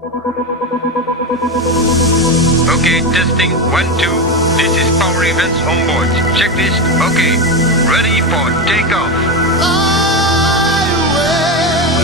Okay, testing one, two. This is Power Events on board. Checklist. Okay, ready for takeoff.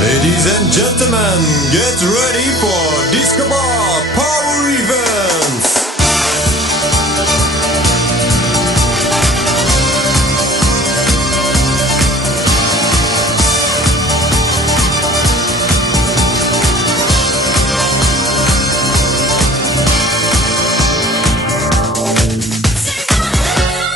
Ladies and gentlemen, get ready for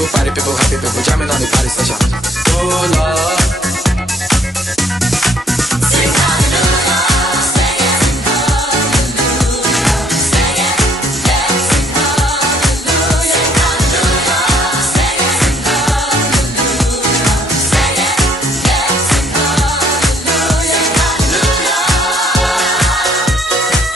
people, party people, happy people, jamming on the party session. Oh Lord.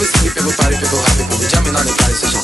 people sleep, people party, people happy, people jamming on the party session.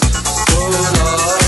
Oh Lord.